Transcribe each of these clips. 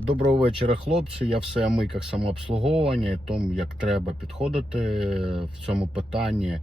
Доброго вечора, хлопці. Я все мийках самообслуговування, і тому як треба підходити в цьому питанні.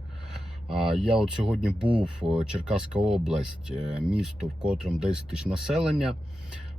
Я от сьогодні був Черкаська область, е, місто, в котрому 10 тисяч населення.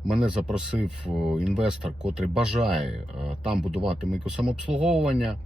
Мене запросив інвестор, котрий бажає е, там будувати мийку самообслуговування.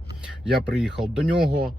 Я приїхав до нього,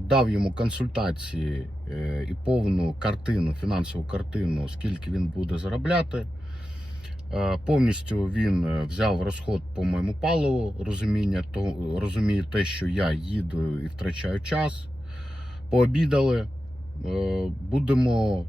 дав йому консультації е, і повну картину, фінансову картину, скільки він буде заробляти. Е, Повністю він е, взяв розход по моєму паливу, розуміння то розуміє те, що я їду і втрачаю час. Пообідали, е, будемо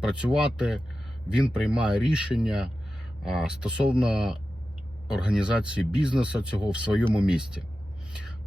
працювати. Він приймає рішення стосовно організації бізнесу цього в своєму місті.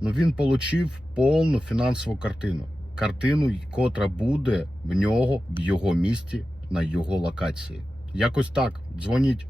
Ну він отримав повну фінансову картину. Картину, котра буде в нього в його місті на його локації. Якось так. Дзвоніть.